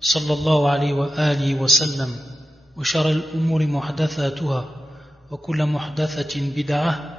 صلى الله عليه وآله وسلم وشر الأمور محدثاتها وكل محدثة بدعة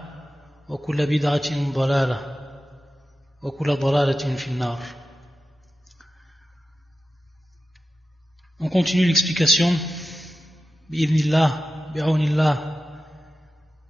وكل بدعة ضلالة وكل ضلالة في النار. On continue l'explication بإذن بعون الله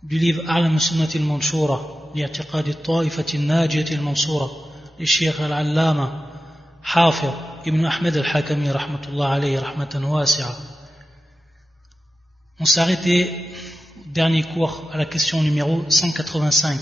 livre أعلم السنة المنشورة لاعتقاد الطائفة الناجية المنصورة للشيخ العلامة حافظ Ibn Ahmed al-Hakami, rahmatullah alayhi, rahmatan. On s'est arrêté, au dernier cours, à la question numéro 185.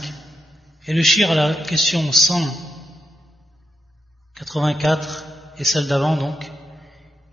Et le shir à la question 184 et celle d'avant, donc,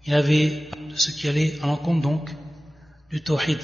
il avait de ce qui allait à l'encontre, donc, du tawhid.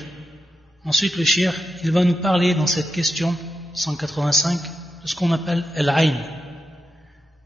Ensuite, le shir, il va nous parler dans cette question 185 de ce qu'on appelle al-ayn,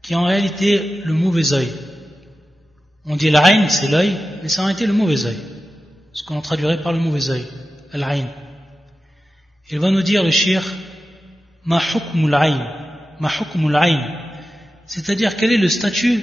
qui est en réalité le mauvais œil. On dit l'ayn, c'est l'œil, mais c'est en réalité le mauvais œil. Ce qu'on traduirait par le mauvais œil, al-ayn. Il va nous dire le shir, ma hukmul ayn, ma c'est-à-dire quel est le statut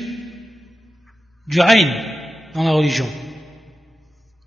du ayn dans la religion?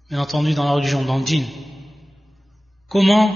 Bien entendu dans la religion, djinn. Comment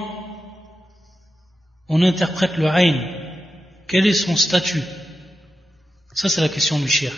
on interprète le ayn Quel est son statut? Ça c'est la question du shir.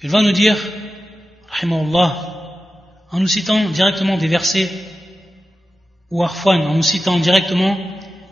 Il va nous dire, en nous citant directement des versets ou arfwan, en nous citant directement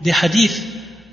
des hadiths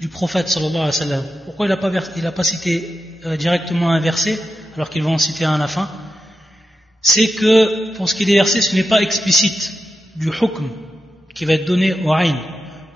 du prophète sallallahu alayhi wa sallam. Pourquoi il n'a pas, pas cité euh, directement un verset alors qu'il va en citer un à la fin? C'est que pour ce qui est des versets, ce n'est pas explicite du hukm qui va être donné au ayn.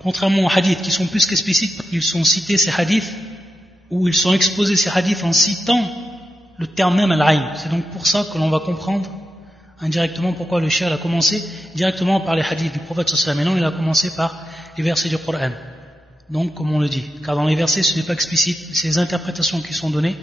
Contrairement aux hadiths qui sont plus qu'explicites, ils sont cités ces hadiths ou ils sont exposés ces hadiths en citant le terme même al-ayn. C'est donc pour ça que l'on va comprendre indirectement pourquoi le cher a commencé directement par les hadiths du prophète sallallahu alayhi wa sallam et non il a commencé par les versets du Coran. Donc, comme on le dit, car dans les versets, ce n'est pas explicite, c'est les interprétations qui sont données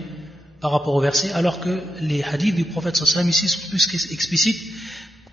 par rapport aux versets, alors que les hadiths du prophète sallam ici sont plus explicites,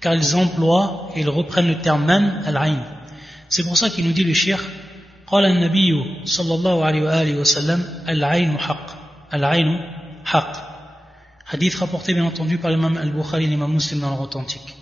car ils emploient et ils reprennent le terme même, al-ayn. C'est pour ça qu'il nous dit le shir, قال النبي صلى الله عليه وآله وسلم العين حق العين حق hadith rapporté bien entendu par l'imam al-Bukhari et l'imam muslim dans leur authentique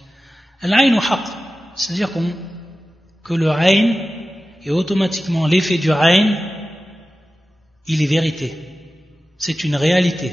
al-ayn haq c'est-à-dire que le ayn et automatiquement l'effet du ayn, il est vérité. C'est une réalité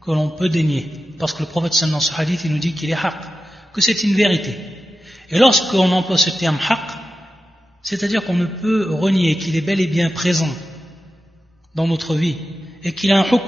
que l'on peut dénier. Parce que le prophète dans ce hadith, il nous dit qu'il est haq, que c'est une vérité. Et lorsqu'on emploie ce terme haq, c'est-à-dire qu'on ne peut renier qu'il est bel et bien présent dans notre vie et qu'il a un hukm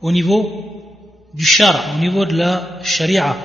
au niveau du shara, au niveau de la sharia.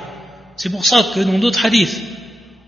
C'est pour ça que dans d'autres hadiths,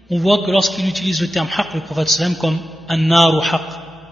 on voit que lorsqu'il utilise le terme haq, le prophète sallam, comme an-naru haq,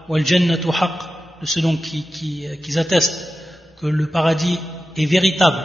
ou al-jannatu haq, de ceux donc qui, qui, qui attestent que le paradis est véritable,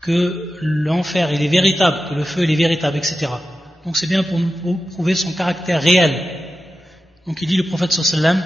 que l'enfer il est véritable, que le feu il est véritable, etc. Donc c'est bien pour nous prouver son caractère réel. Donc il dit le prophète sallam,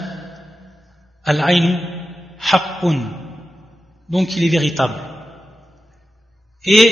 al-aynu haqqun, donc il est véritable. Et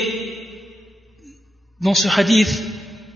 dans ce hadith,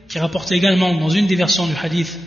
qui rapporte également dans une des versions du hadith,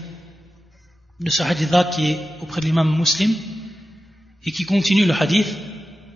de ce hadith-là qui est auprès de l'imam muslim, et qui continue le hadith,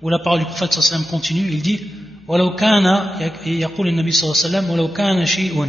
où la parole du prophète sallam continue, il dit ولو كان يقول النبي صلى الله عليه وسلم ولو كان شيء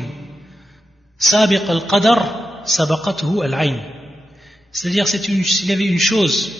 سابق القدر سبقته العين c'est-à-dire s'il y avait une chose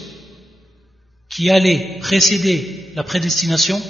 qui allait précéder la prédestination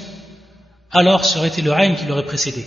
alors été le ayn qui l'aurait précédé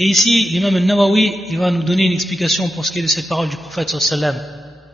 et ici, l'imam al-Nawawi, il va nous donner une explication pour ce qui est de cette parole du prophète sallam,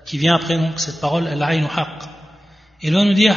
qui vient après donc cette parole, al-ayn haq. Il va nous dire,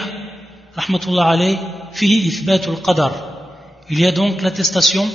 rahmatullah alayh, fihi ithbatul qadar. Il y a donc l'attestation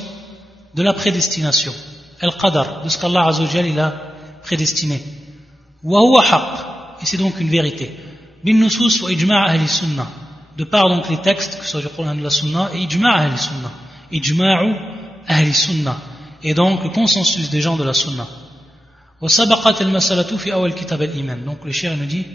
de la prédestination, al-qadar, de ce qu'Allah azawajal il a prédestiné. Wa huwa haq. Et c'est donc une vérité. Bin nusus wa ijma' ahli sunnah. De par donc les textes, que ce soit du Coran de la sunnah, et ijma' ahli sunnah. Ijma'u ahli sunnah et donc le consensus des gens de la sunna. Donc le shir nous dit,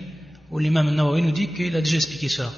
ou l'imam Nawawi nous dit qu'il a déjà expliqué cela.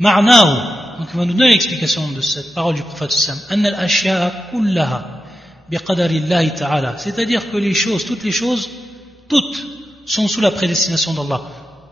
donc il va nous donner l'explication de cette parole du prophète c'est-à-dire que les choses, toutes les choses, toutes sont sous la prédestination d'Allah,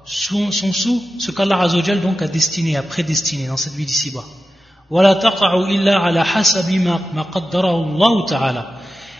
sont, sont, sous ce qu'Allah donc a destiné, a prédestiné dans cette vie d'ici-bas.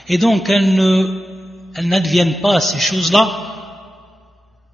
Et donc elles ne elles n'adviennent pas ces choses-là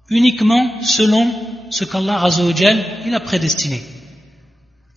uniquement selon ce qu'Allah Azzawajal il a prédestiné.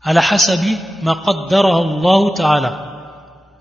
على حسب ما قدره الله تعالى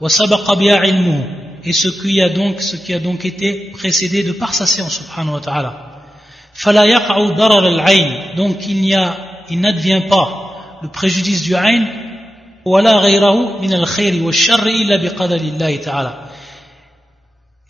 وسبق بها علمه et ce qui a donc ce qui a donc été précédé de par sa science subhanahu wa ta'ala donc il n'advient pas le préjudice du ayn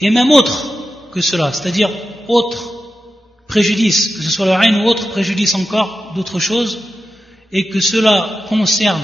et même autre que cela, c'est-à-dire autre préjudice, que ce soit le ayn ou autre préjudice encore d'autres choses, et que cela concerne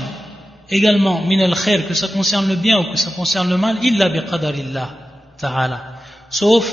également min al khair, que ça concerne le bien ou que ça concerne le mal, illa biqadarillah ta'ala. Sauf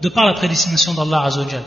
de par la prédestination d'Allah Azzawajal.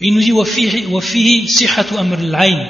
Il nous dit وفيه صحة أمر العين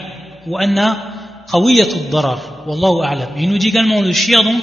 وأنها قوية الضرر والله أعلم. Il nous dit également le shir donc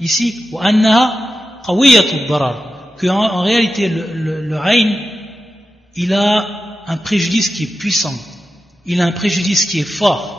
ici وأنها que en, réalité le, le, il a un préjudice qui est puissant il a un préjudice qui est fort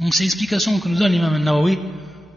donc c'est l'explication que nous donne l'imam al-Nawawi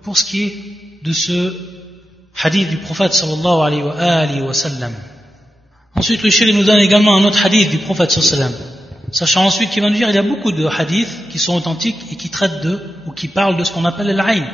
pour ce qui est de ce hadith du prophète sallallahu alayhi wa, sallam ensuite le chéri nous donne également un autre hadith du prophète sallallahu alayhi wa sallam sachant ensuite qu'il va nous dire il y a beaucoup de hadiths qui sont authentiques et qui traitent de ou qui parlent de ce qu'on appelle l'ayn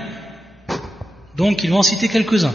donc, ils vont en citer quelques-uns.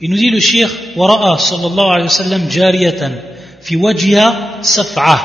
Il nous dit le shir ورأى صلى الله عليه وسلم جارية في وجهها سفعة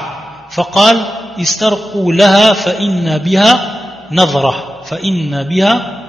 فقال استرقوا لها فإن بها نظرة فإن بها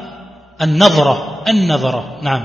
النظرة النظرة نعم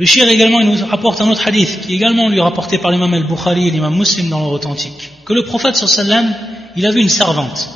le shir également nous rapporte un autre hadith qui également lui rapporté par l'imam al-Bukhari et l'imam muslim dans leur authentique que le prophète sallam il avait une servante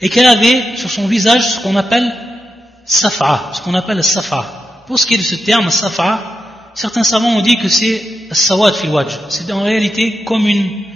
et qu'elle avait sur son visage ce qu'on appelle safa, ce qu'on appelle safa. Pour ce qui est de ce terme safa, certains savants ont dit que c'est sawad fil C'est en réalité comme une,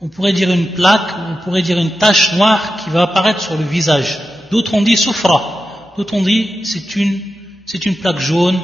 on pourrait dire une plaque, on pourrait dire une tache noire qui va apparaître sur le visage. D'autres ont dit soufra, d'autres ont dit c'est une, c'est une plaque jaune,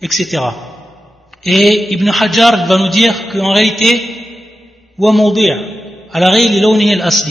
etc. Et Ibn Hajar va nous dire qu'en réalité,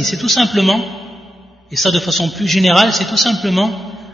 c'est tout simplement, et ça de façon plus générale, c'est tout simplement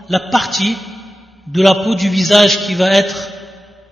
la partie de la peau du visage qui va être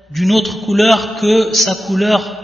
d'une autre couleur que sa couleur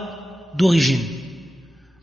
d'origine.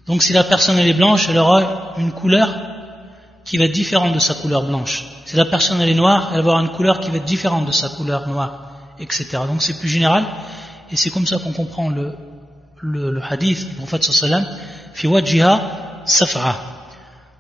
Donc si la personne est blanche, elle aura une couleur qui va être différente de sa couleur blanche. Si la personne est noire, elle va avoir une couleur qui va être différente de sa couleur noire, etc. Donc c'est plus général, et c'est comme ça qu'on comprend le, hadith du prophète sallallahu fi wajhiha saf'a.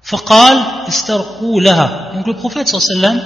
Faqal istarqu laha. Donc le prophète sallallahu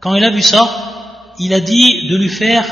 quand il a vu ça, il a dit de lui faire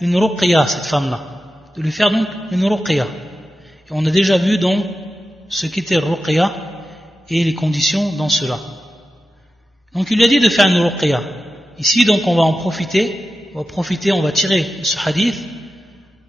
une ruqya, cette femme-là. De lui faire donc une ruqya. Et on a déjà vu donc ce qu'était ruqya et les conditions dans cela. Donc il lui a dit de faire une ruqya. Ici donc on va en profiter, on va profiter, on va tirer de ce hadith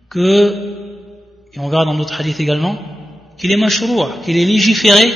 que, et on verra dans d'autres hadiths également, qu'il est mashroua, qu'il est légiféré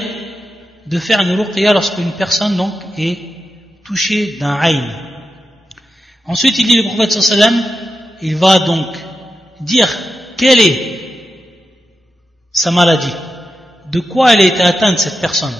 de faire une ruqya lorsqu'une personne donc est touché d'un aïn. Ensuite, il dit le prophète sallam, il va donc dire quelle est sa maladie, de quoi elle a été atteinte cette personne.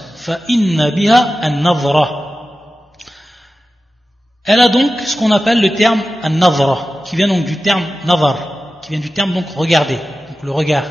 Elle a donc ce qu'on appelle le terme an-navra, qui vient donc du terme navar, qui vient du terme donc regarder, donc le regard.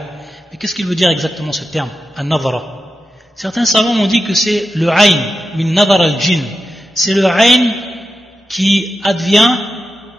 Mais qu'est-ce qu'il veut dire exactement ce terme, an-navra Certains savants m'ont dit que c'est le ayn, min navar al-jinn, c'est le règne qui advient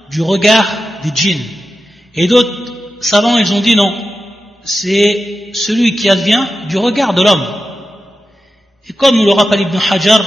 du regard des djinns. Et d'autres savants, ils ont dit non, c'est celui qui advient du regard de l'homme. Et comme nous le rappelle Ibn Hajar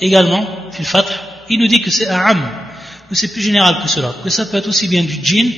également, fil il nous dit que c'est un que c'est plus général que cela, que ça peut être aussi bien du djinn,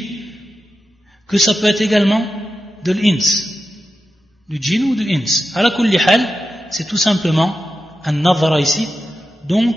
que ça peut être également de l'ins, du djinn ou du ins. À la c'est tout simplement un navara ici, donc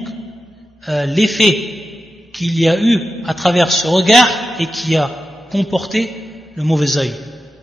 euh, l'effet qu'il y a eu à travers ce regard et qui a comporté le mauvais œil,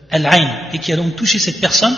al-ayn, et qui a donc touché cette personne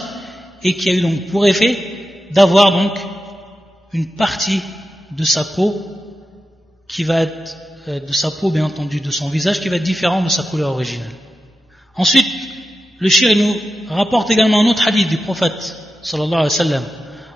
et qui a eu donc pour effet d'avoir donc une partie de sa peau qui va être euh, de sa peau bien entendu de son visage qui va être différent de sa couleur originale. Ensuite, le shir nous rapporte également un autre hadith du prophète sallallahu alayhi wa sallam.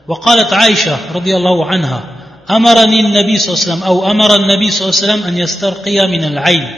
وقالت عائشة رضي الله عنها أمرني النبي صلى الله عليه وسلم أو أمر النبي صلى الله عليه وسلم أن يسترقي من العين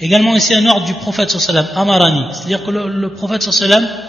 Également ici un ordre du prophète sallallahu alayhi wa sallam, Amarani, c'est-à-dire que le, le prophète sallallahu alayhi wa sallam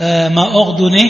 euh, m'a ordonné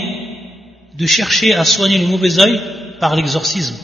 de chercher à soigner le mauvais œil par l'exorcisme.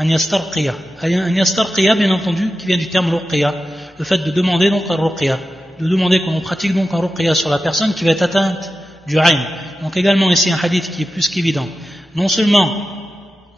Anyastarqiya. Anyastarqiya, bien entendu, qui vient du terme ruqya, le fait de demander donc un ruqya, de demander qu'on pratique donc un ruqya sur la personne qui va être atteinte du ayn. Donc également ici un hadith qui est plus qu'évident. Non seulement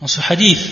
dans ce hadith,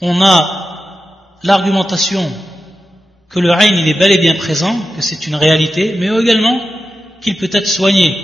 on a l'argumentation que le ayn il est bel et bien présent, que c'est une réalité, mais également qu'il peut être soigné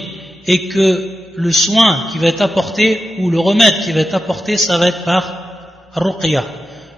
et que le soin qui va être apporté ou le remède qui va être apporté, ça va être par ruqya.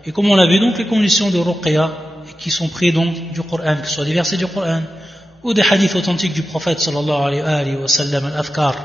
Et comme on l'a vu, donc les conditions de ruqya qui sont prises donc du Coran, que ce soit des versets du Coran ou des hadiths authentiques du prophète sallallahu alayhi wa sallam, al-afkar.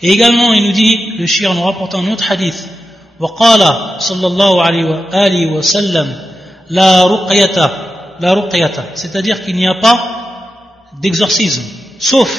Et également, il nous dit, le shir nous rapporte un autre hadith, وقال صلى الله عليه وسلم لا رقية لا رقية c'est-à-dire qu'il n'y a pas d'exorcisme sauf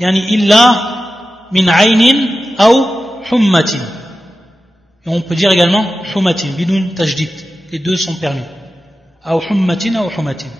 يعني إلا min aynin ou hummatin. et on peut dire également hummatin, bidun tajdid. Les deux sont permis. Ou hummatin ou hummatin.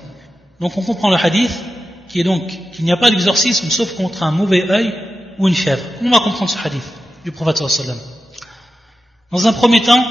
Donc on comprend le hadith qui est donc qu'il n'y a pas d'exorcisme sauf contre un mauvais œil ou une fièvre. On va comprendre ce hadith du prophète sallallahu Dans un premier temps,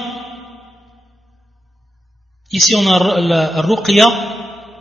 ici on a la ruqya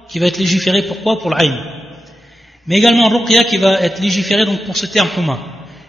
qui va être légiféré pourquoi? Pour l'ayn. Mais également ruqya qui va être légiféré donc pour ce terme humma.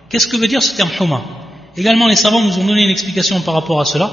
Qu'est-ce que veut dire ce terme huma Également, les savants nous ont donné une explication par rapport à cela,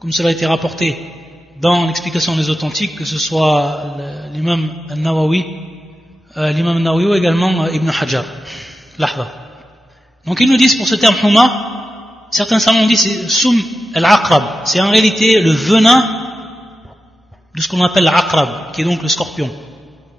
comme cela a été rapporté dans l'explication des authentiques, que ce soit l'imam al-Nawawi, euh, l'imam al-Nawawi ou également euh, Ibn Hajar. Donc ils nous disent pour ce terme huma, certains savants dit c'est sum al-aqrab, c'est en réalité le venin de ce qu'on appelle l'aqrab, qui est donc le scorpion.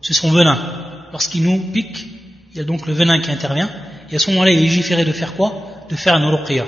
C'est son venin. Lorsqu'il nous pique, il y a donc le venin qui intervient. Et à ce moment-là, il est légiféré de faire quoi? De faire un ruqya.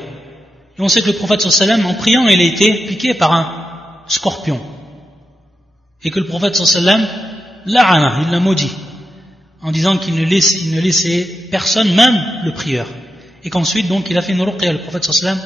Et on sait que le prophète sallam, en priant, il a été piqué par un scorpion. Et que le prophète sallam, la'ana, il l'a maudit, en disant qu'il ne, ne laissait personne, même le prieur. Et qu'ensuite, donc, il a fait une ruqya, le prophète sallam,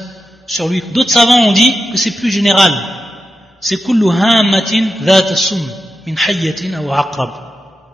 sur lui. D'autres savants ont dit que c'est plus général. C'est kullu hamatin dhat min hayyatin aqrab.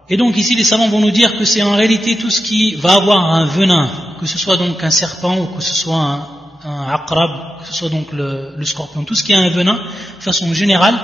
Et donc ici les savants vont nous dire que c'est en réalité tout ce qui va avoir un venin, que ce soit donc un serpent ou que ce soit un, un aqrab, que ce soit donc le, scorpion, tout ce qui a un venin, de façon générale,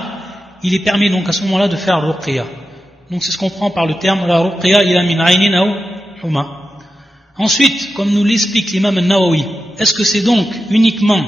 il est permis donc à ce moment-là de faire ruqya. Donc c'est ce qu'on prend par le terme la ruqya ila min aynin ou huma. Ensuite, comme nous l'explique l'imam al-Nawawi, est-ce que c'est donc uniquement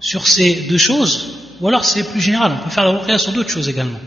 sur ces deux choses ou alors c'est plus général, on peut faire la ruqya sur d'autres choses également.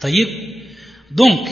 Taïeb. Donc,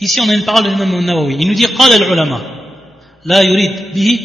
ici on a une parole de l'imam al-Nawawi, il nous dit qala al-ulama. لا يريد به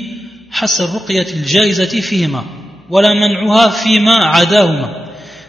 حس الرقية الجائزة فيهما ولا منعها فيما عداهما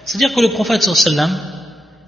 C'est-à-dire que le prophète sallam,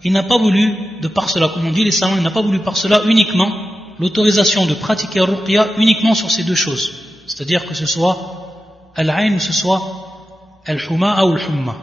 il n'a pas voulu, de par cela, comme on dit les savants, il n'a pas voulu par cela uniquement l'autorisation de pratiquer ruqya uniquement sur ces deux choses. C'est-à-dire que ce soit al-ayn ou ce soit al-huma ou al-humma.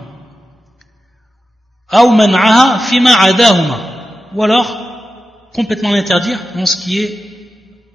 Ou man'aha fima adahuma. Ou alors, complètement l'interdire dans ce qui est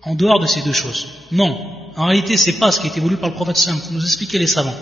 en dehors de ces deux choses. Non, en réalité, c'est pas ce qui a été voulu par le prophète sallam, pour nous expliquer les savants.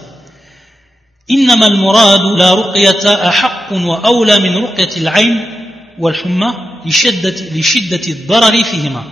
إنما المراد لا رقية أحق وأولى من رقية العين والحمى لشدة, لشدة الضرر فيهما.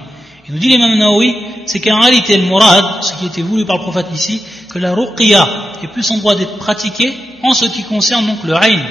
Il nous dit l'imam Nawawi, c'est qu'en réalité le murad, ce qui a été voulu par le prophète ici, que la ruqya est plus en droit d'être pratiquée en ce qui concerne donc le ayn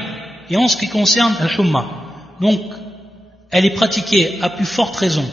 et en ce qui concerne al humma. Donc elle est pratiquée à plus forte raison,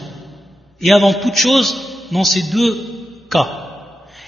et avant toute chose, dans ces deux cas.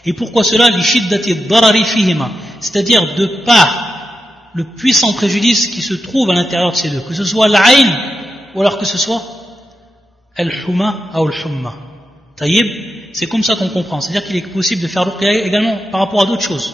Et pourquoi cela C'est-à-dire de par le puissant préjudice qui se trouve à l'intérieur de ces deux, que ce soit l'Aïn ou alors que ce soit al-huma ou al-humma. C'est comme ça qu'on comprend. C'est-à-dire qu'il est possible de faire ruqya également par rapport à d'autres choses.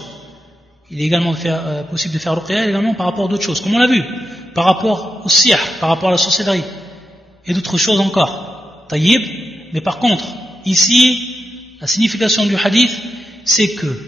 il est également euh, possible de faire ruqya également par rapport à d'autres choses, comme on l'a vu, par rapport au sihr, par rapport à la sorcellerie, et d'autres choses encore. Taïb, mais par contre, ici, la signification du hadith, c'est que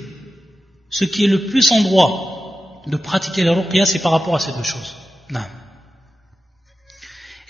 ce qui est le plus en droit de pratiquer la ruqya, c'est par rapport à ces deux choses. Non.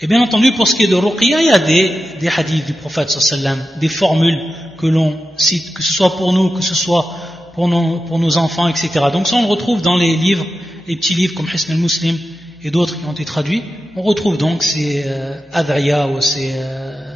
Et bien entendu, pour ce qui est de ruqya, il y a des, des hadiths du prophète sallam, des formules que l'on cite, que ce soit pour nous, que ce soit pour nos, enfants, etc. Donc ça, on le retrouve dans les livres, les petits livres comme Hisn al-Muslim et d'autres qui ont été traduits. On retrouve donc ces euh, ou ces, euh,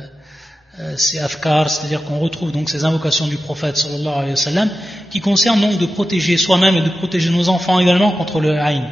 ces afkar, c'est-à-dire qu'on retrouve donc ces invocations du prophète sallallahu alayhi wa sallam, qui concernent donc de protéger soi-même et de protéger nos enfants également contre le haïn.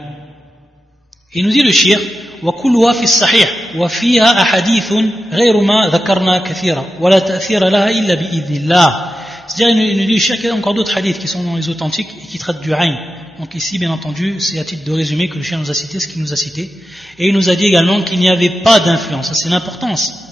Et il nous dit le shir, وكلها في الصحيح وفيها أحاديث غير ما ذكرنا كثيرا ولا تأثير لها إلا بإذن الله c'est-à-dire, il nous dit qu'il y a encore d'autres hadiths qui sont dans les authentiques et qui traitent du Aïn. Donc ici, bien entendu, c'est à titre de résumé que le chien nous a cité ce qu'il nous a cité. Et il nous a dit également qu'il n'y avait pas d'influence. Ça, c'est l'importance.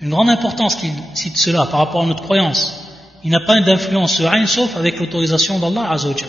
Une grande importance qu'il cite cela par rapport à notre croyance. Il n'y a pas d'influence sur Aïn sauf avec l'autorisation d'Allah Azzawajal.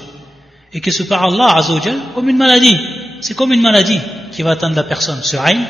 Et que ce par Allah Azzawajal comme une maladie. C'est comme une maladie qui va atteindre la personne, ce Aïn,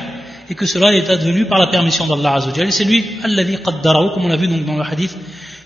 et que cela est advenu par la permission d'Allah Azzawajal. Et c'est lui, Alladhi Qaddarahu, comme on l'a vu donc dans le hadith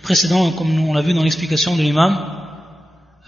précédent, comme on l'a vu dans l'explication de l'imam,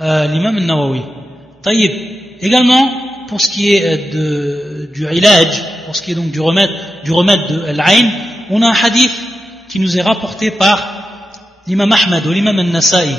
euh, l'imam al-Nawawi. Taïb. Également, pour ce qui est euh, du ilaj, pour ce qui est donc du remède, du remède de l'aïn, on a un hadith qui nous est rapporté par l'imam Ahmad ou l'imam al-Nasa'i,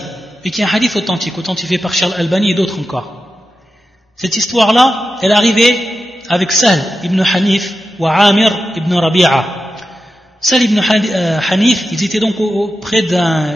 et qui est un hadith authentique, authentifié par Charles Albani et d'autres encore. Cette histoire-là, elle est arrivée avec Sahl ibn Hanif ou Amir ibn Rabi'a. Sal ibn euh, Hanif, ils étaient donc auprès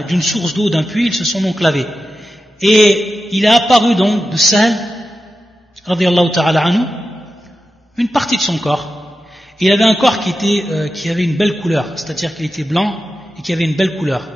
d'une source d'eau, d'un puits, ils se sont donc lavés. Et il a apparu donc de Sal, ta'ala anhu, une partie de son corps. Il avait un corps qui, était, euh, qui avait une belle couleur, c'est-à-dire qu'il était blanc et qui avait une belle couleur.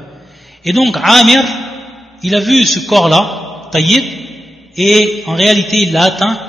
Et donc Amir, il a vu ce corps-là, taillé, et en réalité il l'a atteint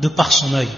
de par son œil.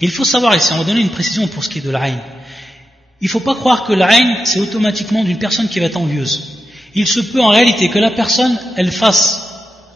Il faut savoir ici, on va donner une précision pour ce qui est de la il ne faut pas croire que la haine, c'est automatiquement d'une personne qui va être envieuse. Il se peut en réalité que la personne, elle fasse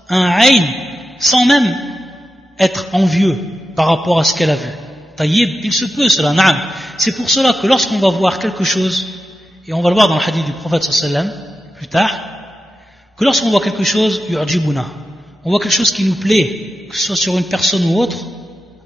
un haine sans même être envieux par rapport à ce qu'elle a vu. Taïb, il se peut cela, naam. C'est pour cela que lorsqu'on va voir quelque chose, et on va le voir dans le hadith du prophète sallam plus tard, que lorsqu'on voit quelque chose, on voit quelque chose qui nous plaît, que ce soit sur une personne ou autre,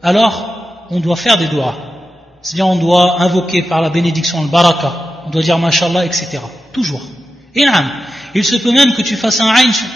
alors on doit faire des doigts c'est-à-dire on doit invoquer par la bénédiction le baraka, on doit dire mashallah, etc. Toujours. Et naam, il se peut même que tu fasses un aïn sur,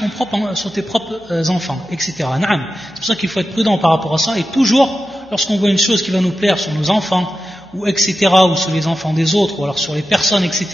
sur tes propres euh, enfants, etc. C'est pour ça qu'il faut être prudent par rapport à ça, et toujours, lorsqu'on voit une chose qui va nous plaire sur nos enfants, ou etc., ou sur les enfants des autres, ou alors sur les personnes, etc.,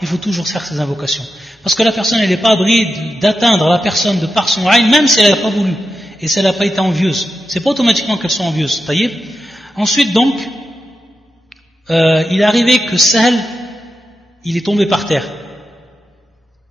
il faut toujours faire ces invocations. Parce que la personne, elle n'est pas abri d'atteindre la personne de par son aïn, même si elle n'a pas voulu, et si elle n'a pas été envieuse. C'est pas automatiquement qu'elles sont envieuses. Ensuite, donc, euh, il est arrivé que Sahl, il est tombé par terre.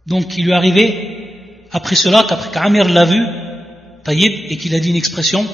Donc il lui est arrivé, après cela, qu'après qu'Amir l'a vu, Taïb, et qu'il a dit une expression,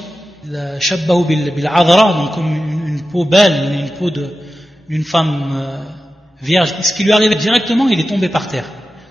Bil adra, donc comme une, peau belle, une, peau d'une femme euh, vierge. Ce qui lui arrivé directement, il est tombé par terre.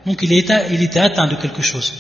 Donc il, était, il était atteint de quelque chose.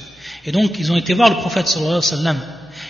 Et donc ils ont été voir le prophète sallallahu alayhi wa sallam.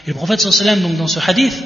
Et le prophète sallallahu alayhi wa sallam, donc dans ce hadith,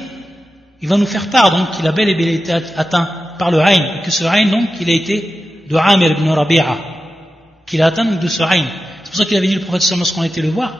il va nous faire part donc qu'il a bel et bien été atteint par le Aïn, et que ce Aïn, donc, il a été de Amir ibn Rabi'a, qu'il a atteint de ce Aïn. C'est pour ça qu'il avait dit le prophète sallallahu lorsqu'on a été le voir,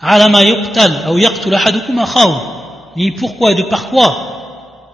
Alama yuqtal, ou yaqtul ahadukum Il dit pourquoi et de par quoi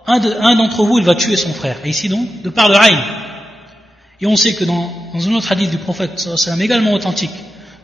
un d'entre vous, il va tuer son frère? Et ici donc, de par le Aïn. Et on sait que dans, dans un autre hadith du prophète sallallahu également authentique,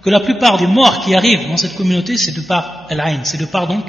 que la plupart des morts qui arrivent dans cette communauté, c'est de par l'Aïn, c'est de par donc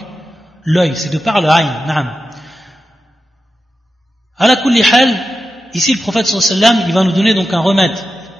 l'œil, c'est de par le Aïn, na'am. À la ici le prophète sallam, il va nous donner donc un remède,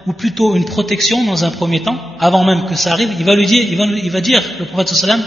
ou plutôt une protection dans un premier temps, avant même que ça arrive, il va lui dire, il va, il va dire, le prophète sallam,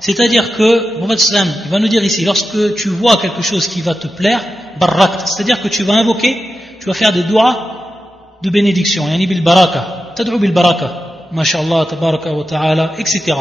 c'est-à-dire que, le prophète sallam, il va nous dire ici, lorsque tu vois quelque chose qui va te plaire, barrakta, c'est-à-dire que tu vas invoquer, tu vas faire des doigts de bénédiction, yani bil baraka, tad'u bil baraka, mashallah, tabaraka wa ta'ala, etc.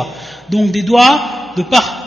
Donc des doigts de part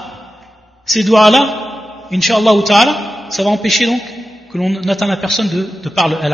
ces doigts-là, Inch'Allah ta'ala, ça va empêcher donc que l'on atteint la personne de, de par le al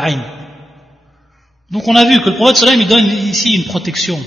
Donc on a vu que le prophète il donne ici une protection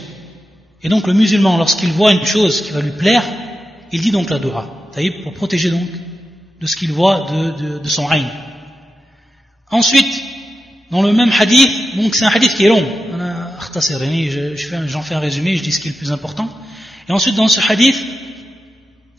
Et donc le musulman, lorsqu'il voit une chose qui va lui plaire, il dit donc la dua, pour protéger donc de ce qu'il voit de, de, son règne. Ensuite, dans le même hadith, donc c'est un hadith qui est long, j'en fais un résumé, je dis ce qui est le plus important. Et ensuite, dans ce hadith,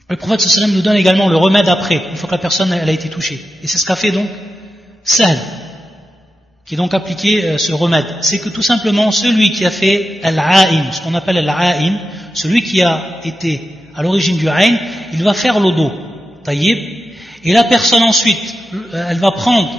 le prophète sallam nous donne également le remède après, une fois que la personne elle a été touchée. Et c'est ce qu'a fait donc Sahl, qui est donc appliqué euh, ce remède. C'est que tout simplement, celui qui a fait al-a'in, ce qu'on appelle al-a'in, celui qui a été à l'origine du aïn, il va faire l'eau taillib, et la personne ensuite, euh, elle va prendre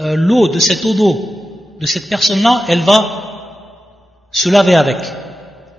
euh, l'eau de cette eau d'eau, de cette personne-là, elle va se laver avec.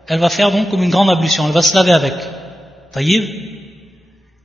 Elle va faire donc comme une grande ablution, elle va se laver avec. Taïb,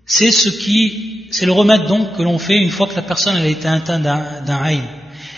c'est ce qui, c'est le remède donc que l'on fait une fois que la personne a été atteinte d'un aïn.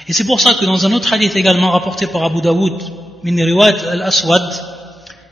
Et c'est pour ça que dans un autre hadith également rapporté par Abu Dawood, min al-Aswad,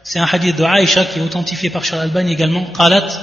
c'est un hadith de Aïcha qui est authentifié par Charles Albani également, قالت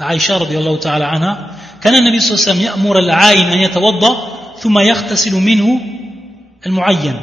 عائشة رضي الله تعالى عنها كان النبي صلى الله عليه وسلم يأمر العائن أن يتوضأ ثم يغتسل منه المعين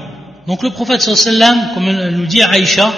donc le prophète sallam, comme elle nous dit Aïcha,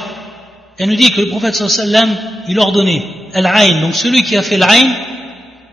elle nous dit que le prophète sallam, il ordonnait al donc celui qui a fait l'aïn,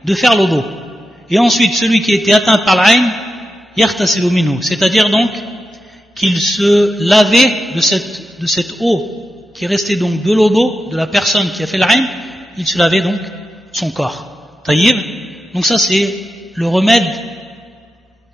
de faire l'odo. Et ensuite, celui qui était atteint par l'aïn, c'est-à-dire donc qu'il se lavait de cette, eau qui restait donc de l'odo de la personne qui a fait l'aïn, il se lavait donc son corps. Taïb. Donc ça c'est le remède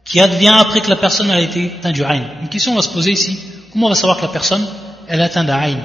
qui advient après que la personne a été atteinte du Aïn. Une question va se poser ici. Comment on va savoir que la personne elle a atteint d'Aïn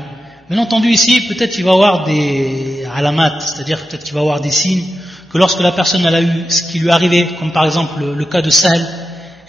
Bien entendu ici, peut-être qu'il va y avoir des alamat, c'est-à-dire peut-être qu'il va y avoir des signes que lorsque la personne elle a eu ce qui lui est arrivé, comme par exemple le, cas de Sahel,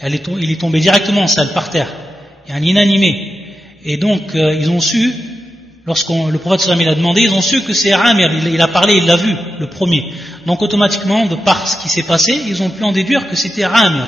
elle est, il est tombé directement en salle, par terre. Il y a un inanimé. Et donc euh, ils ont su, lorsqu'on le prophète sallam a demandé, ils ont su que c'est Amir, il, a parlé, il l'a vu, le premier. Donc automatiquement, de par ce qui s'est passé, ils ont pu en déduire que c'était Amir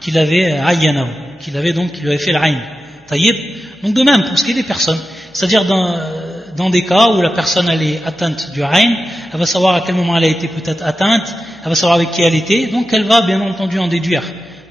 qu'il avait euh, qu'il avait donc, qu'il avait fait l'aïn. Taïb. Donc de même, pour ce qui est des personnes, c'est-à-dire dans, euh, dans des cas où la personne elle est atteinte du aïn, elle va savoir à quel moment elle a été peut-être atteinte, elle va savoir avec qui elle était, donc elle va bien entendu en déduire.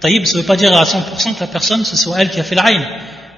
Taïb, ça ne veut pas dire à 100% que la personne, ce soit elle qui a fait l'aïn.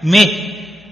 Mais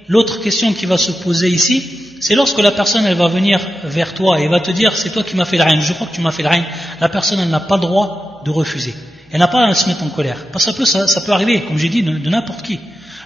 l'autre question qui va se poser ici, c'est lorsque la personne elle va venir vers toi et va te dire c'est toi qui m'as fait l'aïn, je crois que tu m'as fait l'aïn, la personne elle n'a pas le droit de refuser. Elle n'a pas à se mettre en colère. Parce que ça peut, ça, peut arriver, comme j'ai dit, de, n'importe qui.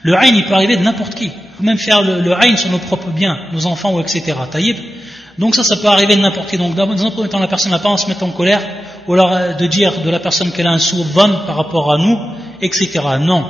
Le haïn, il peut arriver de n'importe qui. On peut même faire le, le sur nos propres biens, nos enfants, ou etc. Taïb. Donc ça, ça peut arriver de n'importe qui. Donc dans un premier temps, la personne n'a pas à se mettre en colère, ou alors euh, de dire de la personne qu'elle a un sourd par rapport à nous, etc. Non.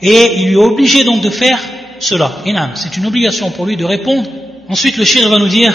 Et il lui est obligé donc de faire cela. C'est une obligation pour lui de répondre. Ensuite, le shir va nous dire,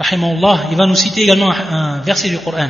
il va nous citer également un verset du Coran.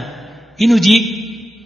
Il nous dit,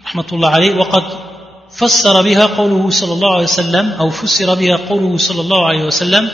رحمة الله عليه وقد فسر بها قوله صلى الله عليه وسلم أو فسر بها قوله صلى الله عليه وسلم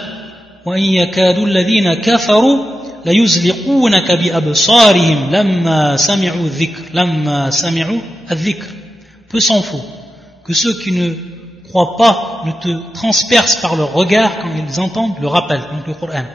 وإن يكاد الذين كفروا ليزلقونك بأبصارهم لما سمعوا الذكر لما سمعوا الذكر peu s'en faut que ceux qui ne croient pas ne te transpercent par leur regard quand ils entendent le rappel, donc le Coran.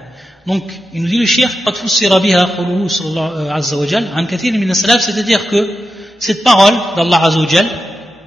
Donc, il nous dit le shir, قد فسر بها قوله صلى الله عز وجل عن كثير من السلف, c'est-à-dire que cette parole d'Allah Azzawajal,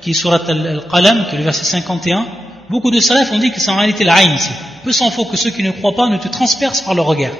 qui est surat al-Qalam, qui est le verset 51, beaucoup de salafs ont dit que c'est en réalité la ici. Peu s'en faut que ceux qui ne croient pas ne te transpercent par leur regard.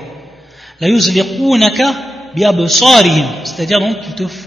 C'est-à-dire donc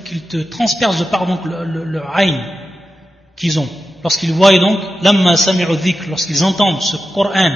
qu'ils te, transpercent de par donc le, le, qu'ils ont. Lorsqu'ils voient donc, lamma lorsqu'ils entendent ce Coran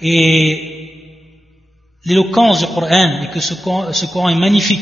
et l'éloquence du Coran et que ce Coran, est magnifique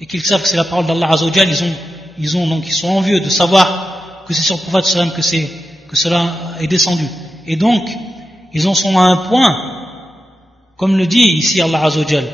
et qu'ils savent que c'est la parole d'Allah Azzawajal, ils ont ils ont donc ils sont envieux de savoir que c'est sur le prophète que c'est que cela est descendu. Et donc ils en sont à un point, comme le dit ici Allah Azzawajal,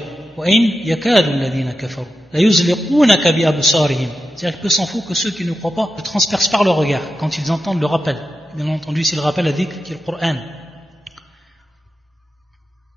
c'est-à-dire qu'il peut s'en foutre que ceux qui ne croient pas ne transpercent par le regard quand ils entendent le rappel. Bien entendu, c'est le rappel a dit qui est le.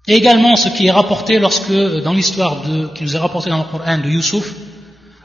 Et également ce qui est rapporté lorsque, dans l'histoire qui nous est rapporté dans le Coran de Youssouf,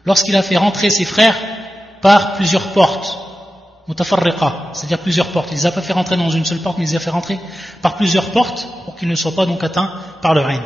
lorsqu'il a fait rentrer ses frères par plusieurs portes, mutafarriqa, c'est-à-dire plusieurs portes. Il les a pas fait rentrer dans une seule porte, mais il les a fait rentrer par plusieurs portes pour qu'ils ne soient pas donc atteints par le règne.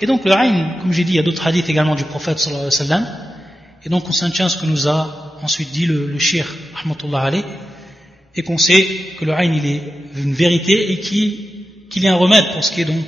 Et donc le règne, comme j'ai dit, il y a d'autres hadiths également du prophète sallallahu alayhi wa sallam. Et donc on s'intient à ce que nous a ensuite dit le, le shir, rahmatullah et qu'on sait que le règne il est une vérité et qu'il y a un remède pour ce qui est donc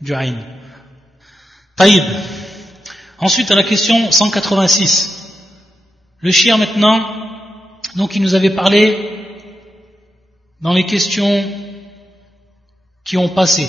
du règne. Taïb. Ensuite, à la question 186. Le shir maintenant, donc il nous avait parlé dans les questions qui ont passé.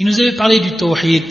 Il nous avait parlé du tawhid.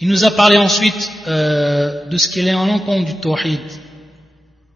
Il nous a parlé ensuite euh, de ce qui est en l'encontre du tawhid,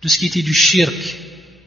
de ce qui était du shirk,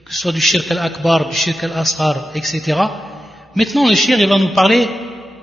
que ce soit du shirk al-akbar, du shirk al-asghar, etc. Maintenant, le shirk, il va nous parler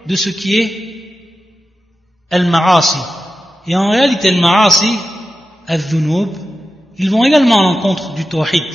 de ce qui est al-ma'asi. Et en réalité, al-ma'asi, al-dhunub, ils vont également à l'encontre du tawhid.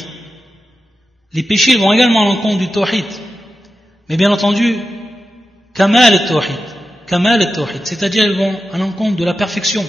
Les péchés vont également à l'encontre du tawhid. Mais bien entendu, kamal al-tawhid, kamal al-tawhid, c'est-à-dire ils vont à l'encontre de la perfection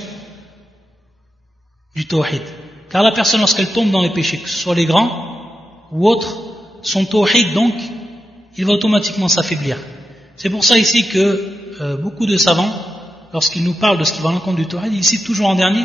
du tawhid. Car la personne, lorsqu'elle tombe dans les péchés, que ce soit les grands ou autres, son tawhid, donc, il va automatiquement s'affaiblir. C'est pour ça ici que euh, beaucoup de savants, lorsqu'ils nous parlent de ce qui va à l'encontre du tawhid, ils citent toujours en dernier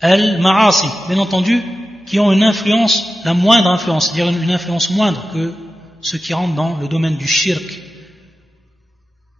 al-ma'asi, bien entendu, qui ont une influence, la moindre influence, c'est-à-dire une influence moindre que ceux qui rentrent dans le domaine du shirk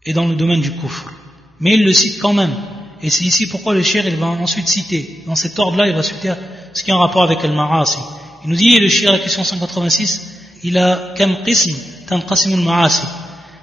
et dans le domaine du kufr. Mais il le cite quand même. Et c'est ici pourquoi le shirk, il va ensuite citer. Dans cet ordre-là, il va citer ce qui est en rapport avec al-ma'asi. Il nous dit, le shirk, la question 186, il a kam qism, tanqasimul ma'asi.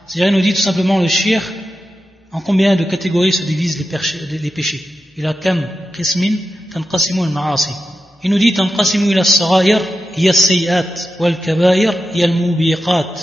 C'est-à-dire, il nous dit tout simplement le shirk, en combien de catégories se divisent les péchés? Il a kam qismin, tanqasimul ma'asi. Il nous dit tanqasimu ila sarair ya sayyat wal kabair ya al mubiqat.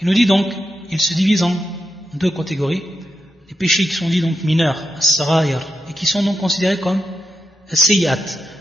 Il nous dit donc il se divise en deux catégories les péchés qui sont dits donc mineurs et qui sont donc considérés comme sayyat.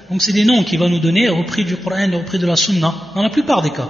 Donc c'est des noms qu'il va nous donner repris du Coran et repris de la Sunna dans la plupart des cas.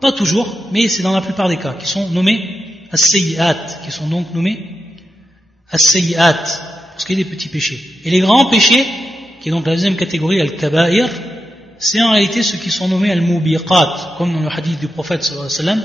Pas toujours, mais c'est dans la plupart des cas qui sont nommés as-sayyat, qui sont donc nommés as-sayyat parce qu'il y a des petits péchés. Et les grands péchés qui est donc la deuxième catégorie, al-kaba'ir, c'est en réalité ceux qui sont nommés al-mubiqat, comme dans le hadith du prophète sallallahu alayhi wa sallam,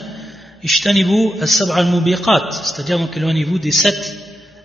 ishtanibu al-mubiqat, c'est-à-dire donc éloignez-vous des sept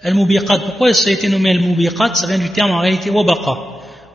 al-mubiqat. Pourquoi ça a été nommé al-mubiqat Ça vient du terme en réalité wabaqa.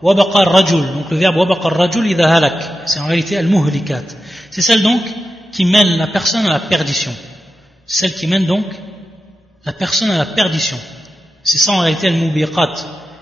Wabaqa rajul donc le verbe wabaqa rajul idha halak, c'est en réalité al-muhlikat. C'est celle donc qui mène la personne à la perdition. Celle qui mène donc la personne à la perdition. C'est ça en réalité al-mubiqat.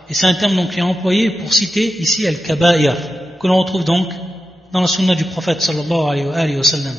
Et c'est un terme donc qui est employé pour citer ici Al-Kaba'ir, que l'on retrouve donc dans la sunna du prophète sallallahu alayhi wa sallam.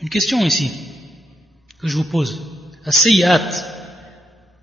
Une question ici, que je vous pose. As-Sayyat,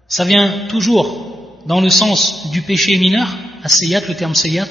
ça vient toujours dans le sens du péché mineur? As-Sayyat, le terme Sayyat,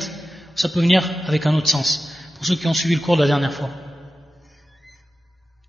ça peut venir avec un autre sens. Pour ceux qui ont suivi le cours de la dernière fois.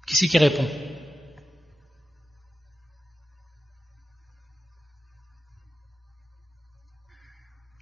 Qui c'est qui répond?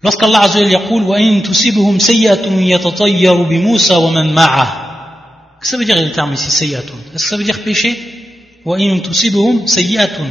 Lorsqu'Allah Azzawajal yaqul wa in tusibhum sayyatun yatatayyar bi Musa wa man ma'ah Qu'est-ce que ça veut dire le terme ici sayyatun Est-ce que ça veut dire péché Wa in tusibhum sayyatun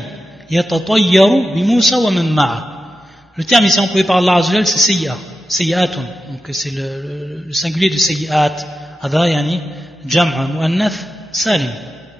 yatatayyar bi Musa wa man ma'ah. Le terme ici employé par Allah Azzawajal c'est sayya, sayyatun. Donc c'est le, le, le, singulier de sayyat. هذا يعني جمع مؤنث سالم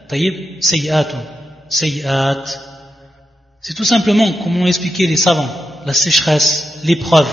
طيب سيئات سيئات c'est tout simplement comme l'ont expliqué les savants la sécheresse, l'épreuve.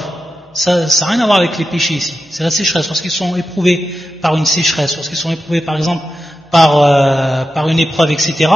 Ça n'a rien à voir avec les péchés ici. C'est la sécheresse. Lorsqu'ils sont éprouvés par une sécheresse, lorsqu'ils sont éprouvés par exemple par, euh, par une épreuve, etc.,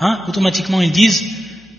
hein, automatiquement ils disent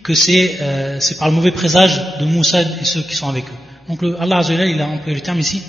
que c'est euh, par le mauvais présage de Moussa et ceux qui sont avec eux. Donc le, Allah Azza il a employé le terme ici,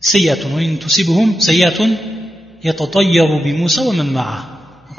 sayyatun. Donc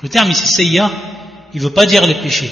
le terme ici, sayya, il ne veut pas dire les péchés.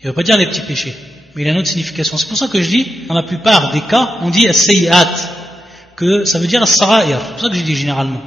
Il ne veut pas dire les petits péchés mais il a une autre signification. C'est pour ça que je dis, dans la plupart des cas, on dit as que ça veut dire as-sara'ir. C'est pour ça que je dis généralement.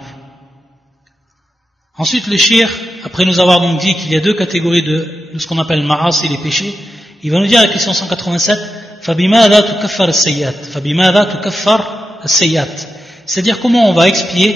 Ensuite, le shir, après nous avoir donc dit qu'il y a deux catégories de, de ce qu'on appelle ma'as et les péchés, il va nous dire à la question 187, فَبِمَاذَا تُكَفَّرَ السَّيَّاتِ فَبِمَاذَا تُكَفَّرَ السَّيَّاتِ C'est-à-dire comment on va expier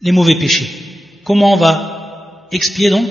les mauvais péchés. Comment on va expier donc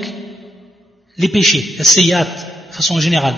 les péchés, as-sayyat, façon générale.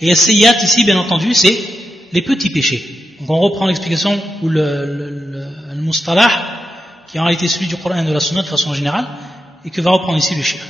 Et Sayyat ici, bien entendu, c'est les petits péchés. Donc on reprend l'explication ou le, le, mustalah, qui est en réalité celui du Coran et de la Sunna de façon générale, et que va reprendre ici le chien.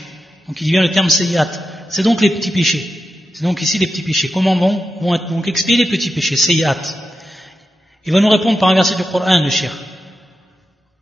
Donc il vient le terme Sayyat. C'est donc les petits péchés. C'est donc ici les petits péchés. Comment vont, vont être donc expiés les petits péchés? Sayyat. Il va nous répondre par un verset du Coran, le chien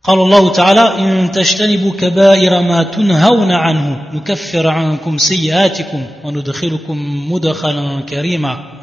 قال الله تعالى إن تجتنبوا كبائر ما تنهون عنه نكفر عنكم سيئاتكم وندخلكم مدخلا كريما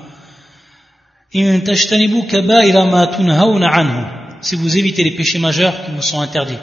si vous évitez les péchés majeurs qui vous sont interdits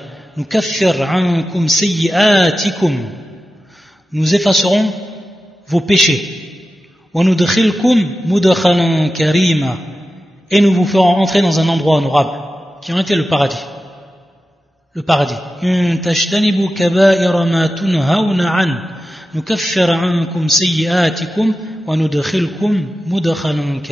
nous effacerons vos péchés et nous vous ferons entrer dans un endroit honorable qui en était le paradis le paradis.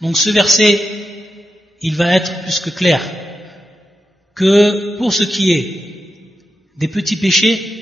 donc ce verset il va être plus que clair. Que pour ce qui est des petits péchés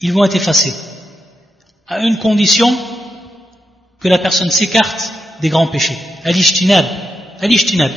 ils vont être effacés. À une condition que la personne s'écarte des grands péchés. Al-ishtinab, al-ishtinab,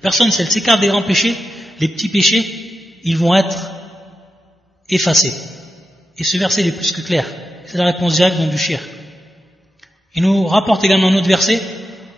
personne, si elle s'écarte des grands péchés, les petits péchés, ils vont être effacés. Et ce verset est plus que clair. C'est la réponse directe du shir. Il nous rapporte également un autre verset.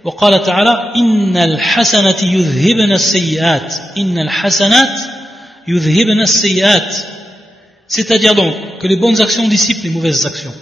وقال تعالى إن الحسنات يذهبن السيئات إن الحسنات يذهبن السيئات c'est-à-dire donc que les bonnes actions dissipent les mauvaises actions.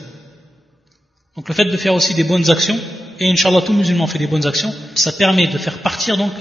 Donc le fait de faire aussi des bonnes actions, et Inch'Allah tout musulman fait des bonnes actions, ça permet de faire partir donc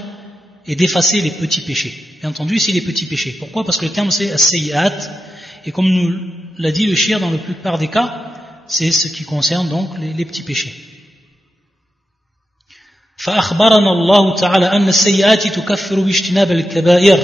et d'effacer les petits péchés. Bien entendu, ici les petits péchés. Pourquoi Parce que le terme c'est as et comme nous l'a dit le shir dans la plupart des cas, c'est ce qui concerne donc les, les petits péchés. فأخبرنا الله تعالى أن السيئات تكفر باجتناب الكبائر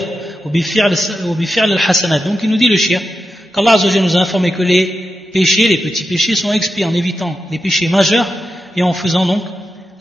وبفعل وبفعل الحسنات donc il nous dit le shir qu'Allah nous a informé que les péchés, les petits péchés sont expiés en évitant les péchés majeurs et en faisant donc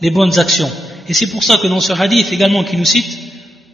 les bonnes actions. Et c'est pour ça que dans ce hadith également qui nous cite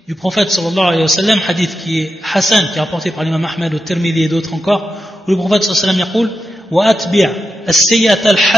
du prophète sallallahu alayhi wa sallam, hadith qui est Hassan, qui est rapporté par l'imam Ahmed au Tirmidhi et d'autres encore, où le prophète sallallahu alayhi wa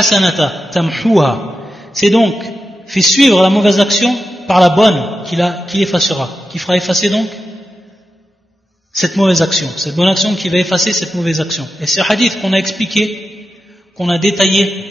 sallam tamhuha. C'est donc, fait suivre la mauvaise action par la bonne qui l'effacera, qui fera effacer donc cette mauvaise action, cette bonne action qui va effacer cette mauvaise action. Et ce hadith qu'on a expliqué, qu'on a détaillé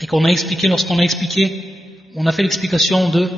et qu'on a expliqué lorsqu'on a expliqué, on a fait l'explication de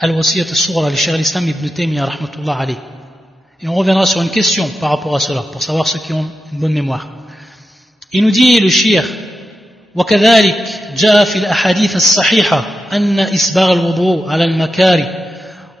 Al-Wasiyat al-Surah, le Cheikh al-Islam ibn Taymiyyah rahmatullah alayh. Et on reviendra sur une question par rapport à cela, pour savoir ceux qui ont une bonne mémoire. Il nous dit le shir, وكذلك جاء في الأحاديث الصحيحة أن إسباغ الوضوء على المكاري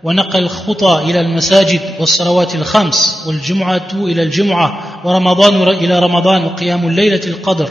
ونقل الخطى إلى المساجد والصلوات الخمس والجمعة إلى الجمعة ورمضان إلى رمضان وقيام الليلة القدر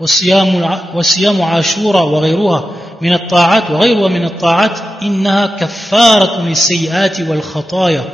وصيام وصيام عاشوراء وغيرها من الطاعات وغيرها من الطاعات إنها كفارة للسيئات والخطايا.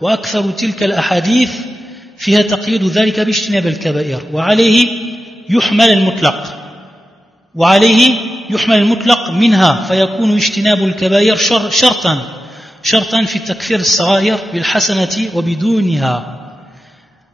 وأكثر تلك الأحاديث فيها تقييد ذلك باجتناب الكبائر. وعليه يحمل المطلق. وعليه يحمل المطلق منها فيكون اجتناب الكبائر شرطا.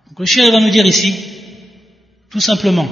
donc le shir va nous dire ici, tout simplement,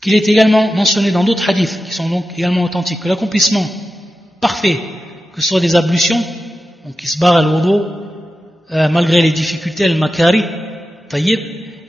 qu'il est également mentionné dans d'autres hadiths qui sont donc également authentiques, que l'accomplissement parfait, que ce soit des ablutions, donc qui se barre à l'odo, euh, malgré les difficultés, le makari, taïb,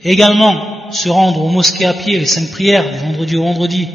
également se rendre aux mosquées à pied, les cinq prières, du vendredi au vendredi,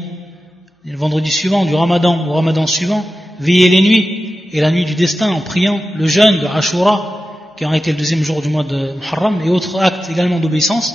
le vendredi suivant, du ramadan au ramadan suivant, veiller les nuits, et la nuit du destin en priant, le jeûne de Ashura, qui a été le deuxième jour du mois de Muharram, et autres actes également d'obéissance,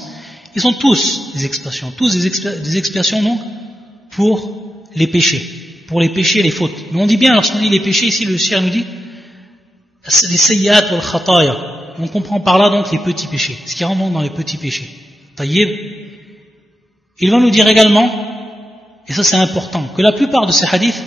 ils sont tous des expiations, tous des, expiations donc pour les péchés, pour les péchés et les fautes. Mais on dit bien, lorsqu'on dit les péchés, ici le Sire nous dit, les sayyat wal khataya. On comprend par là donc les petits péchés, ce qui rentre dans les petits péchés. Taïeb. Il va nous dire également, et ça c'est important, que la plupart de ces hadiths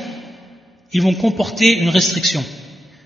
ils vont comporter une restriction.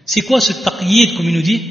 C'est quoi ce taqyid, comme il nous dit?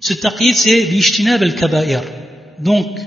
Ce taqyid, c'est l'ishtinab al-kaba'ir. Donc,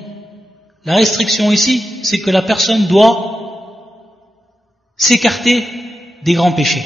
la restriction ici, c'est que la personne doit s'écarter des grands péchés,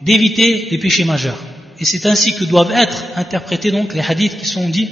d'éviter les péchés majeurs. Et c'est ainsi que doivent être interprétés donc les hadiths qui sont dits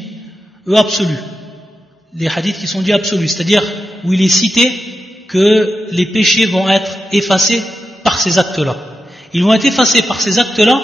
eux absolus. Les hadiths qui sont dits absolus, c'est-à-dire où il est cité que les péchés vont être effacés par ces actes-là ils vont être effacés par ces actes-là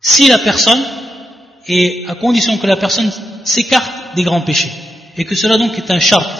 si la personne, et à condition que la personne s'écarte des grands péchés, et que cela donc est un charte,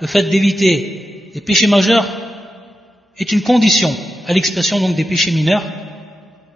le fait d'éviter les péchés majeurs est une condition à l'expression donc des péchés mineurs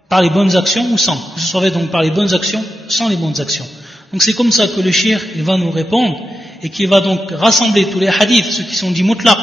par les bonnes actions ou sans, que ce soit donc par les bonnes actions, sans les bonnes actions. Donc c'est comme ça que le shir va nous répondre et qu'il va donc rassembler tous les hadiths, ceux qui sont dits mutlaq,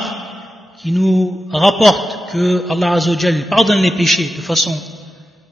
qui nous rapportent que Allah Azzawajal pardonne les péchés de façon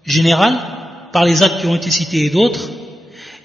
générale, par les actes qui ont été cités et d'autres,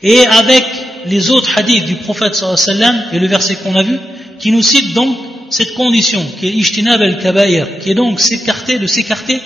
et avec les autres hadiths du prophète sallam et le verset qu'on a vu, qui nous cite donc cette condition, qui est Ishtinab al-Kabair, qui est donc s'écarter, de s'écarter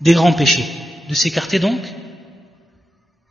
des grands péchés. De s'écarter donc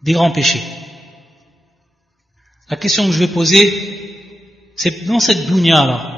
des grands péchés. La question que je vais poser, c'est dans cette dunya là.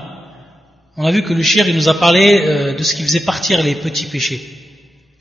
On a vu que le shir il nous a parlé euh, de ce qui faisait partir les petits péchés.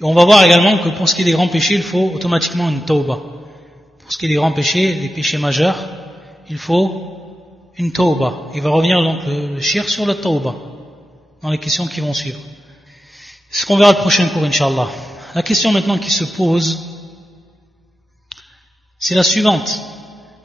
Et on va voir également que pour ce qui est des grands péchés, il faut automatiquement une tauba. Pour ce qui est des grands péchés, les péchés majeurs, il faut une tauba. Il va revenir donc le, shir sur la tauba dans les questions qui vont suivre. Ce qu'on verra le prochain cours, Inch'Allah. La question maintenant qui se pose, c'est la suivante.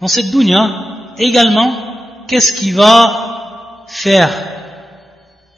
Dans cette dunya, également, qu'est-ce qui va faire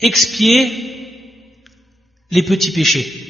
expier les petits péchés?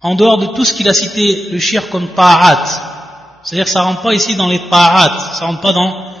En dehors de tout ce qu'il a cité le shir comme ta'at, c'est-à-dire que ça rentre pas ici dans les ta'at, ça rentre pas dans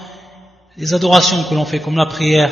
les adorations que l'on fait, comme la prière,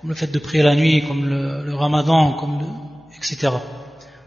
comme le fait de prier la nuit, comme le, ramadan, comme le, etc.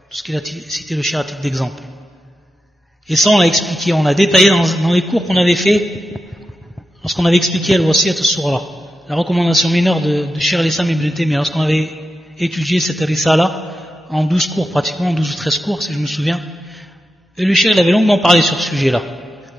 Tout ce qu'il a cité le shir à titre d'exemple. Et ça, on l'a expliqué, on a détaillé dans, les cours qu'on avait fait lorsqu'on avait expliqué Al-Wasiyat Surah, la recommandation mineure de, de Shir al-Islam ibn mais lorsqu'on avait étudié cette risala en 12 cours, pratiquement en 12 ou 13 cours, si je me souviens. Et le Shir, il avait longuement parlé sur ce sujet-là.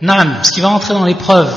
Naam, ce qui va rentrer dans les preuves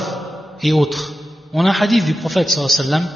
et autres. On a un hadith du prophète sallallahu alayhi wa sallam,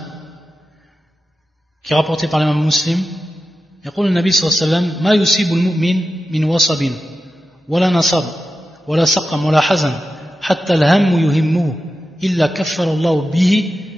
qui est rapporté par l'imam muslim. يقول النبي صلى الله عليه وسلم ما يصيب المؤمن من وصب ولا نصب ولا سقم ولا حزن حتى الهم يهمه إلا كفر الله به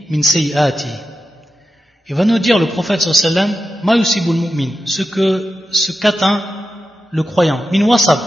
من سيئاته Il va nous dire le prophète sallam ma yusibul mu'min ce que ce qu'atteint le croyant min wasab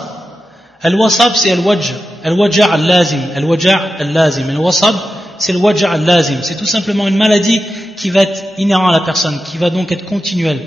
al wasab c'est al wajh al wajh al lazim al wajh al lazim al wasab c'est le wajh al lazim c'est tout simplement une maladie qui va être inhérente à la personne qui va donc être continuelle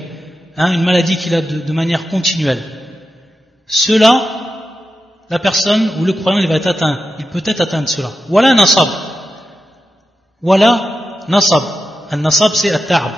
hein, une maladie qu'il a de, manière continuelle cela la personne ou le croyant il va être atteint, il peut être atteint de cela. Voilà nasab. Voilà nasab. Un nasab c'est at-ta'b.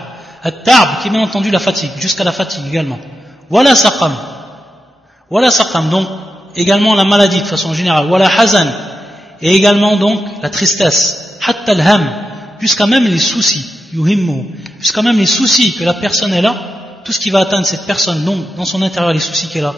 At-ta'b qui est bien entendu la fatigue, jusqu'à la fatigue également. Voilà saqam. Voilà saqam, donc également la maladie de façon générale. Voilà hazan. Et également donc la tristesse. Hatta al-ham. Jusqu'à même les soucis. Yuhimmu. Jusqu'à même les soucis que la personne est là. Tout ce qui va atteindre cette personne, donc dans son intérieur les soucis qu'elle a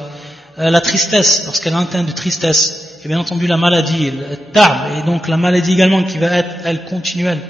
euh, la tristesse, lorsqu'elle est atteinte de tristesse, et bien entendu la maladie, le tab, et donc la maladie également qui va être, elle, continuelle.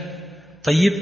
Taïb.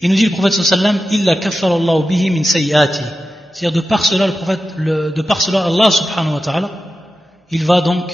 Il nous dit le prophète sallam, illa Allah bihi min sayyati. C'est-à-dire de par cela, le prophète, de par cela, Allah subhanahu wa ta'ala, il va donc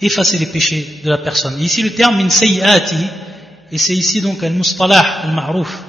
effacer les péchés de la personne. Ici le terme min et c'est ici donc al-mustalah, al-ma'rouf.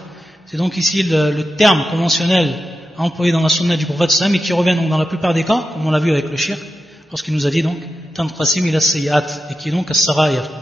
C'est donc ici le, le terme conventionnel employé dans la sunna du prophète sallam et qui revient donc dans la plupart des cas, comme on l'a vu avec le shirk, lorsqu'il nous a dit donc Tantrasim ila sayyat et qui est donc as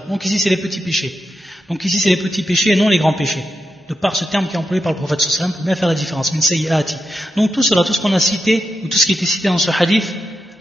Donc ici c'est les petits péchés. Donc ici c'est les petits péchés et non les grands péchés. De par ce terme qui est employé par le prophète sallam pour bien faire la différence. Min sayyati. Donc tout cela, tout ce qu'on a cité, ou tout ce qui était cité dans ce hadith,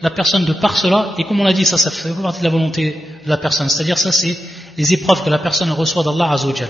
la personne de par cela, et comme on l'a dit, ça, ça fait partie de la volonté de la personne. C'est-à-dire ça c'est les épreuves que la personne reçoit d'Allah Azzawajal.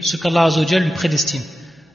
Ce qu'Allah Azzawajal lui prédestine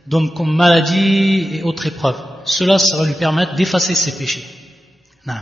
donc comme maladie et autres épreuves. Cela, ça va lui permettre d'effacer ses péchés. Non.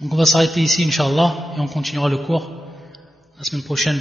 Donc on va s'arrêter ici, Inch'Allah, et on continuera le cours la semaine prochaine,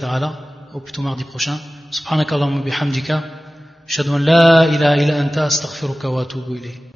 ta'ala, ou plutôt mardi prochain. Subhanakallahumma bihamdika, ashhadu an la ilaha illa anta astaghfiruka wa atubu ilayk.